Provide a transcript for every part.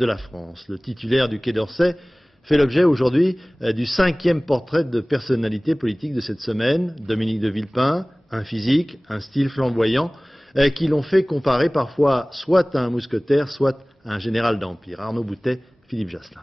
de la France. Le titulaire du Quai d'Orsay fait l'objet aujourd'hui euh, du cinquième portrait de personnalité politique de cette semaine. Dominique de Villepin, un physique, un style flamboyant, euh, qui l'ont fait comparer parfois soit à un mousquetaire, soit à un général d'Empire. Arnaud Boutet, Philippe Jasselin.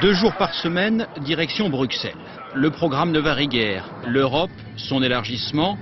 Deux jours par semaine, direction Bruxelles. Le programme ne varie guère. L'Europe, son élargissement.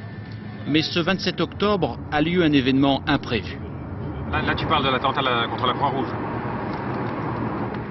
Mais ce 27 octobre a lieu un événement imprévu. Là, tu parles de l'attentat contre la Croix-Rouge.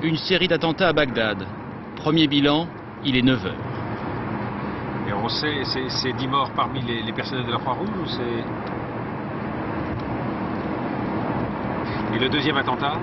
Une série d'attentats à Bagdad. Premier bilan, il est 9 heures. Et on sait, c'est 10 morts parmi les, les personnels de la Croix-Rouge ou c'est... Et le deuxième attentat,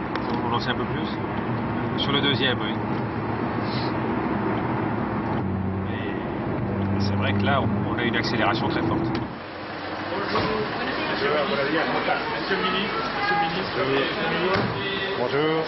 on en sait un peu plus Sur le deuxième, oui. Et c'est vrai que là, on a une accélération très forte. Bonjour. Monsieur le ministre, Monsieur le ministre. Bonjour.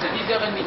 C'est 10h30.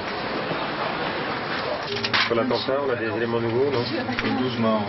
Sur l'attentat, on a des éléments nouveaux, non 12 morts.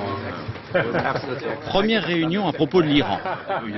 Première réunion à propos de l'Iran, Oui,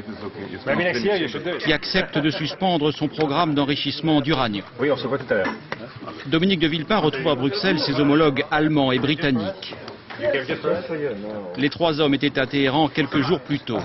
qui accepte de suspendre son programme d'enrichissement d'uranium. on se voit tout à l'heure. Dominique de Villepin retrouve à Bruxelles ses homologues allemands et britanniques. Les trois hommes étaient à Téhéran quelques jours plus tôt.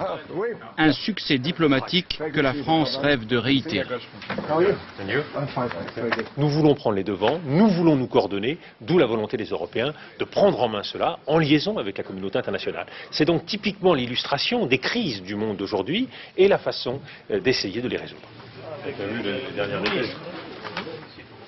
Un succès diplomatique que la France rêve de réitérer. Nous voulons prendre les devants, nous voulons nous coordonner, d'où la volonté des Européens de prendre en main cela en liaison avec la communauté internationale. C'est donc typiquement l'illustration des crises du monde d'aujourd'hui et la façon euh, d'essayer de les résoudre.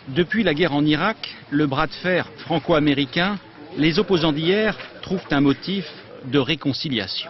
Depuis la guerre en Irak, le bras de fer franco-américain, les opposants d'hier trouvent un motif de réconciliation.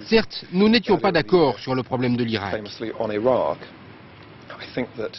Certes, nous n'étions pas d'accord sur le problème de l'Irak.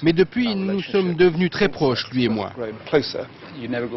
Mais depuis, nous sommes devenus très proches, lui et moi.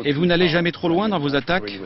Et vous n'allez jamais trop loin dans vos attaques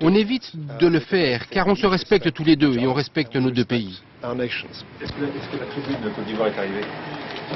On évite de le faire, car on se respecte tous les deux et on respecte nos deux pays. Est-ce que, la tribune de Côte d'Ivoire est arrivée?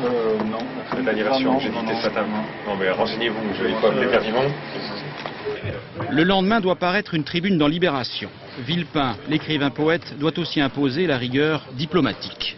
Euh, non. C'est l'anniversaire, j'ai dit ce matin. Non, mais renseignez-vous, je vais pas appeler Pervimon. Le lendemain doit paraître une tribune dans Libération. Villepin, l'écrivain poète, doit aussi imposer la rigueur diplomatique.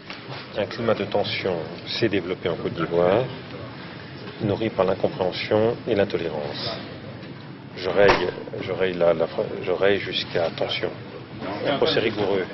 Un climat de tension s'est développé en Côte d'Ivoire, nourri par l'incompréhension et l'intolérance. Je raye, je raye, la, la, je raye jusqu'à tension. Un procès rigoureux.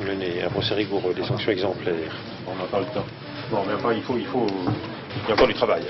Mené, un procès rigoureux, des sanctions exemplaires. On n'a pas le temps. Bon, mais enfin, il faut, il faut... Il y a encore du travail.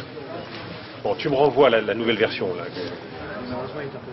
Bon, tu me renvoies la, la nouvelle version, là.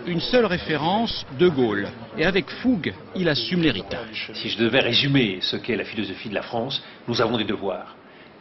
Une seule référence, De Gaulle. Et avec fougue, il assume l'héritage. Si je devais résumer ce qu'est la philosophie de la France, nous avons des devoirs.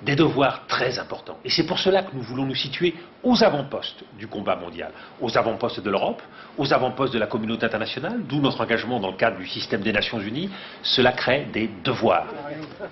Des devoirs très importants. Et c'est pour cela que nous voulons nous situer aux avant-postes du combat mondial, aux avant-postes de l'Europe, aux avant-postes de la communauté internationale, d'où notre engagement dans le cadre du système des Nations Unies. Cela crée des devoirs.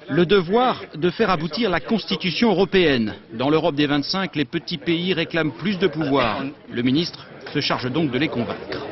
Le devoir de faire aboutir la Constitution européenne. Dans l'Europe des 25, les petits pays réclament plus de pouvoir. Le ministre se charge donc de les convaincre.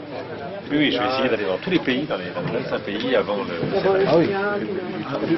Oui, oui, je vais essayer d'aller dans tous les pays, dans les, dans les 25 pays avant le... Ah oui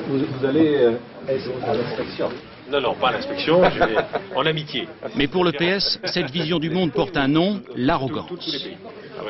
Vous, vous allez euh, à l'inspection Non, non, pas à l'inspection, je vais en amitié. Mais pour le PS, cette vision du monde porte un nom, l'arrogance.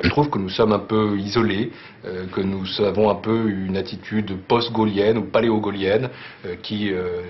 Je trouve que nous sommes un peu isolés, euh, que nous avons un peu une attitude post-gaulienne ou paléo-gaulienne euh, qui euh,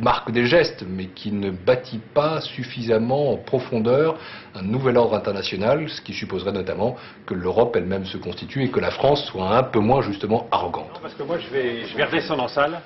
marque des gestes, mais qui ne bâtit pas suffisamment en profondeur un nouvel ordre international, ce qui supposerait notamment que l'Europe elle-même se constitue et que la France soit un peu moins justement arrogante. Parce que moi, je vais, je vais redescendre en salle.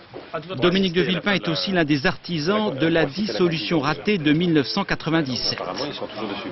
Dominique de Villepin est aussi l'un des artisans de la dissolution ratée de 1997. Apparemment, ils sont toujours dessus.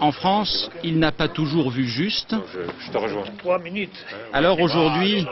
En France, il n'a pas toujours vu juste. Je, je te rejoins. Trois minutes. Alors aujourd'hui,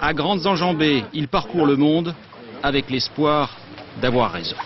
à grandes enjambées, il parcourt le monde avec l'espoir d'avoir raison.